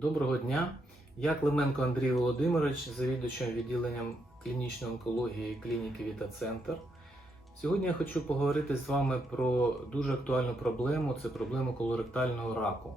Доброго дня. Я Клименко Андрій Володимирович, завідувачем відділенням клінічної онкології клініки Віта-Центр. Сьогодні я хочу поговорити з вами про дуже актуальну проблему це проблему колоректального раку.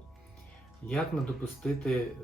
Як не допустити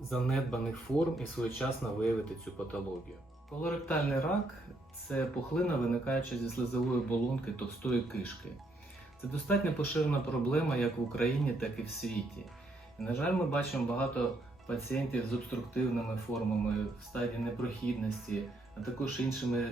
занедбаних форм і своєчасно виявити цю патологію? Колоректальний рак це пухлина, виникаюча зі слизової оболонки товстої кишки. Це достатньо поширена проблема як в Україні, так і в світі. На жаль, ми бачимо багато пацієнтів з обструктивними формами в стадії непрохідності, а також іншими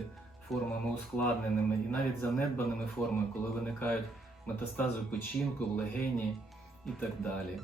формами ускладненими і навіть занедбаними формами, коли виникають метастази в печінку, в легені і так далі.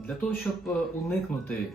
Для того, щоб е, уникнути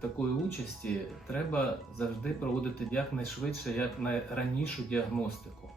такої участі, треба завжди проводити якнайшвидше, якнайранішу діагностику.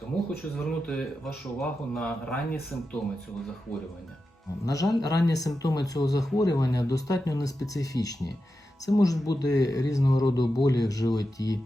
Тому хочу звернути вашу увагу на ранні симптоми цього захворювання. На жаль, ранні симптоми цього захворювання достатньо неспецифічні. Це можуть бути різного роду болі в животі,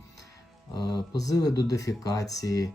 е, позиви до дефікації,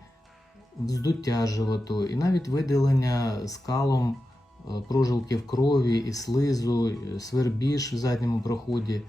вздуття животу і навіть виділення скалом е, прожилків крові і слизу, е, свербіж в задньому проході.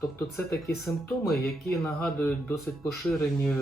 Тобто це такі симптоми, які нагадують досить поширені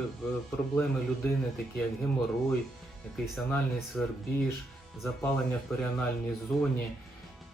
проблеми людини, такі як геморой, якийсь анальний свербіж, запалення в періанальній зоні.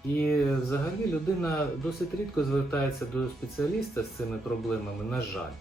І взагалі людина досить рідко звертається до спеціаліста з цими проблемами, на жаль.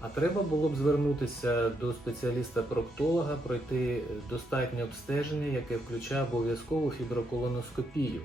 А треба було б звернутися до спеціаліста-проктолога, пройти достатнє обстеження, яке включає обов'язкову фіброколоноскопію.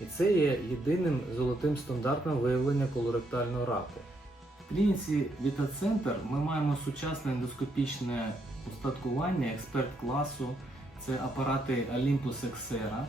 І це є єдиним золотим стандартом виявлення колоректального раку. В клініці Віта-Центр ми маємо сучасне ендоскопічне устаткування експерт класу. Це апарати Olympus Xera.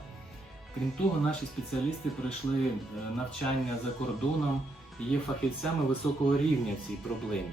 Крім того, наші спеціалісти пройшли е, навчання за кордоном і є фахівцями високого рівня в цій проблемі.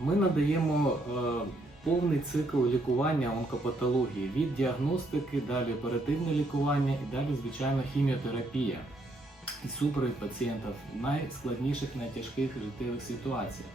Ми надаємо е, повний цикл лікування онкопатології від діагностики, далі оперативне лікування і далі, звичайно, хіміотерапія і супровід пацієнта в найскладніших, найтяжких життєвих ситуаціях.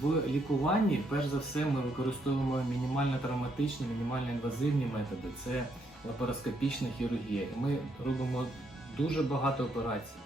В лікуванні, перш за все, ми використовуємо мінімально травматичні, мінімально інвазивні методи. Це лапароскопічна хірургія. Ми робимо дуже багато операцій.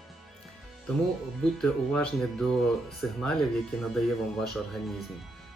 Тому будьте уважні до сигналів, які надає вам ваш організм.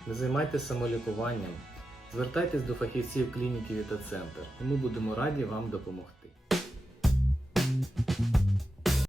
Не займайтеся самолікуванням. Звертайтесь до фахівців клініки Віта-Центр, і ми будемо раді вам допомогти.